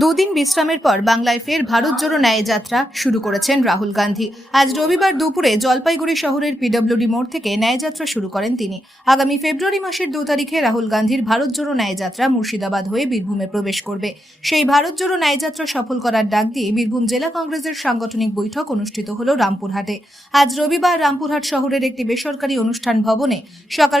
দুদিন বিশ্রামের পর বাংলায় ফের ভারত জোড়ো ন্যায় যাত্রা শুরু করেছেন রাহুল গান্ধী। আজ রবিবার দুপুরে জলপাইগুড়ি শহরের পিডব্লিউডি মোড় থেকে ন্যায় যাত্রা শুরু করেন তিনি। আগামী ফেব্রুয়ারি মাসের দু তারিখে রাহুল গান্ধীর ভারত জোড়ো ন্যায় যাত্রা মুর্শিদাবাদ হয়ে বীরভূমে প্রবেশ করবে। সেই ভারত জোড়ো ন্যায় যাত্রা সফল করার ডাক দিয়ে বীরভূম জেলা কংগ্রেসের সাংগঠনিক বৈঠক অনুষ্ঠিত হল রামপুরহাটে। আজ রবিবার রামপুরহাট শহরের একটি বেসরকারি অনুষ্ঠান ভবনে সকাল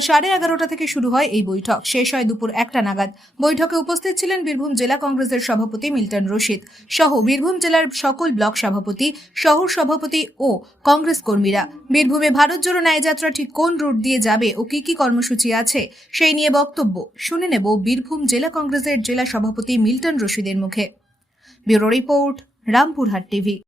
সাড়ে এগারোটা থেকে শুরু হয় এই বৈঠক। শেষ হয় দুপুর একটা নাগাদ। বৈঠকে উপস্থিত ছিলেন বীরভূম জেলা কংগ্রেসের সভাপতি মিল্টন রশিদ সহ বীরভূম জেলার সকল ব্লক সভাপতি শহর সভাপতি ও কংগ্রেস কর্মীরা। বীরভূমে ভারত জোড়ো ন্যায়যাত্রা ঠিক কোন রুট দিয়ে যাবে ও কি কি কর্মসূচি আছে সেই নিয়ে বক্তব্য শুনে নেব বীরভূম জেলা কংগ্রেসের জেলা সভাপতি মিল্টন রশিদের মুখে। Bureau report Rampurhat TV.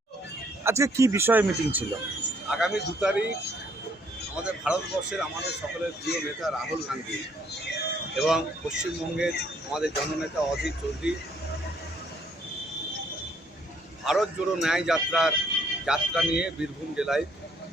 আজকে কি বিষয়ে মিটিং ছিল? আগামী দু তারিখ আমাদের ভারতবর্ষের আমাদের সকলের প্রিয় নেতা রাহুল গান্ধী এবং পশ্চিমবঙ্গের আমাদের জননেতা অধীর চৌধুরী ভারত জোড়ো ন্যায় যাত্রার যাত্রা নিয়ে বীরভূম জেলায়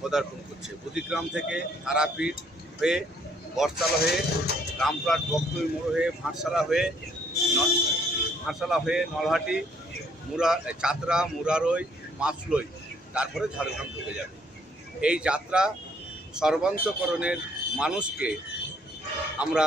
পদার্পণ করছে। বুদিগ্রাম থেকে তারাপীঠ হয়ে বরসালা হয়ে রামপুরহাট বক্তই মোড় হয়ে ভাটশালা হয়ে ভাটশালা হয়ে নলহাটি, মুরা চাতরা, মুরারই, মাছলই, তারপরে ঝাড়গ্রাম ঢুকে যাবে। এই যাত্রা সর্বান্তকরণের মানুষকে আমরা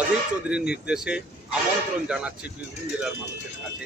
অধীর চৌধুরীর নির্দেশে আমন্ত্রণ জানাচ্ছি বীরভূম জেলার মানুষের কাছে।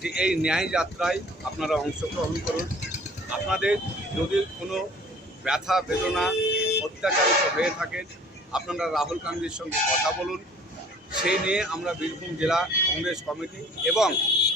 যে এই ন্যায় যাত্রায় আপনারা অংশগ্রহণ করুন। আপনাদের যদি কোনো ব্যথা, বেদনা অত্যাচারিত হয়ে থাকেন আপনারা রাহুল গান্ধীর সঙ্গে কথা বলুন। সেই নিয়ে আমরা বীরভূম জেলা কংগ্রেস কমিটি এবং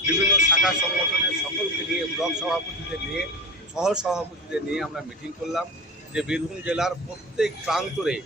বিভিন্ন শাখা সংগঠনের সকলকে নিয়ে, ব্লক সভাপতিদের নিয়ে, সহ সভাপতিদের নিয়ে আমরা মিটিং করলাম যে বীরভূম জেলার প্রত্যেক প্রান্তরে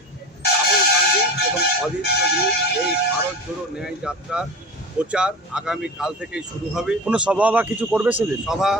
রাহুল গান্ধী এবং অধীর চৌধুরী এই ভারত জোড়ো ন্যায় যাত্রার প্রচার আগামী কাল থেকেই শুরু হবে। কোনো সভা বা কিছু করবে সেদিন? সভা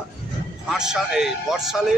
এই বর্ষালে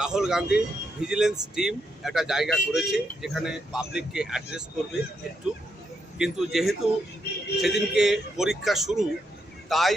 রাহুল গান্ধী ভিজিলেন্স টিম একটা জায়গা করেছে যেখানে পাবলিককে অ্যাড্রেস করবে একটু। কিন্তু যেহেতু সেদিনকে পরীক্ষা শুরু তাই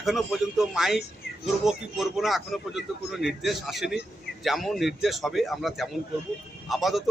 এখনও পর্যন্ত মাইক করব কি করব না এখনও পর্যন্ত কোনো নির্দেশ আসেনি। যেমন নির্দেশ হবে আমরা তেমন করব। আপাতত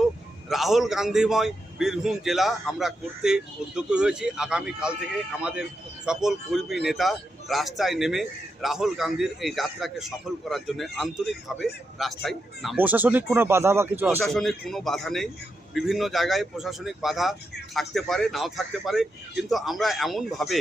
রাহুল গান্ধীময় বীরভূম জেলা আমরা করতে উদ্যোগী হয়েছি। আগামী কাল থেকে আমাদের সকল কর্মী নেতা রাস্তায় নেমে রাহুল গান্ধীর এই যাত্রাকে সফল করার জন্য আন্তরিকভাবে রাস্তায় নাম প্রশাসনিক কোনো বাধা বা কিছু? প্রশাসনিক কোনো বাধা নেই। বিভিন্ন জায়গায় প্রশাসনিক বাধা থাকতে পারে নাও থাকতে পারে। কিন্তু আমরা এমনভাবে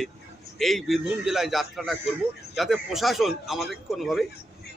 এই বীরভূম জেলায় যাত্রাটা করব যাতে প্রশাসন আমাদের কোনোভাবে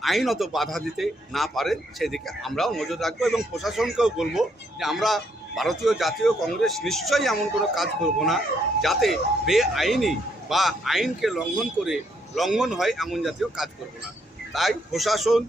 আইনত বাধা দিতে না পারে। সেদিকে আমরাও নজর রাখব এবং প্রশাসনকেও বলব যে আমরা ভারতীয় জাতীয় কংগ্রেস নিশ্চয়ই এমন কোনো কাজ করব না, যাতে বেআইনি বা আইনকে লঙ্ঘন করে লঙ্ঘন হয় এমন জাতীয় কাজ করব না। তাই প্রশাসন,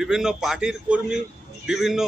বিভিন্ন পার্টির কর্মী, বিভিন্ন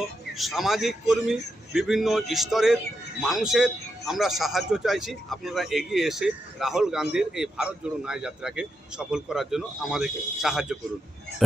সামাজিক কর্মী, বিভিন্ন স্তরের মানুষের আমরা সাহায্য চাইছি আপনারা এগিয়ে এসে রাহুল গান্ধীর এই ভারত জোড়ো ন্যায় যাত্রাকে সফল করার জন্য আমাদেরকে সাহায্য করুন।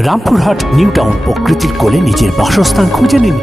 রামপুরহাট, নিউ টাউন প্রকৃতির কোলে নিজের বাসস্থান খুঁজে নিন।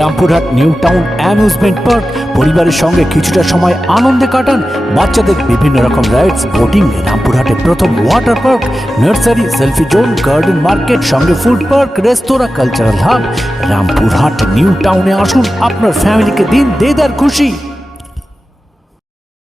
Rampurhat, new town amusement park, পরিবারের সঙ্গে কিছুটা সময় আনন্দে কাটান। বাচ্চাদের বিভিন্ন রকম রাইডস, বোটিং, রামপুরহাটে প্রথম water park, nursery, selfie zone, garden market, সঙ্গে food park, restaurant, cultural hub. Rampurhat, new টাউনে আসুন, আপনার ফ্যামিলিকে দিন, দেদার খুশি।